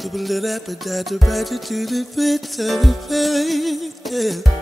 To believe that, but to the gratitude fits everything. Yeah.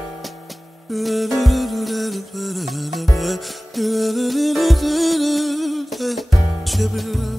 Tripping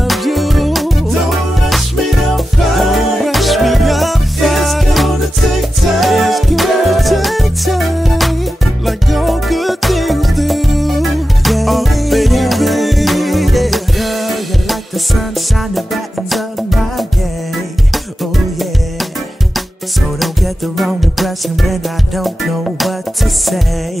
So don't get the wrong impression when I don't know what to say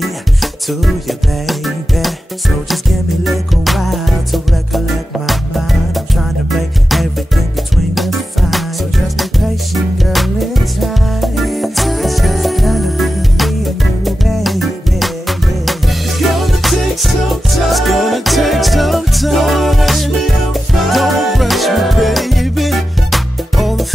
to you, baby. So just give me a little while to recollect my mind.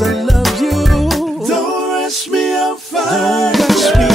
I love you. Don't rush me, I'm fine. Rush me,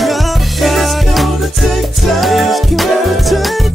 It's gonna take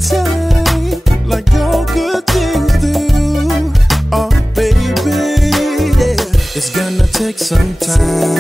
time. Like all good things do. Oh, baby, yeah. It's gonna take some time.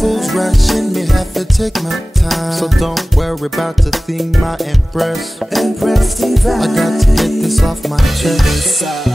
Fools rushing me have to take my time. So don't worry about the thing, my empress. Empress. I got to get this off my chest.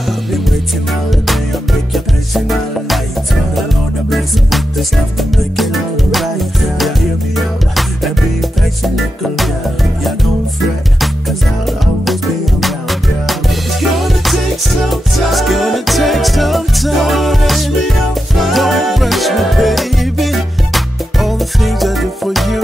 for you.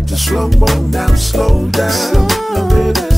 back to slow now, slow down. Slow down.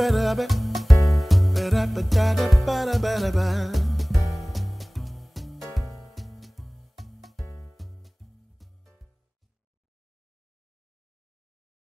ba da ba ba da ba da ba da ba da ba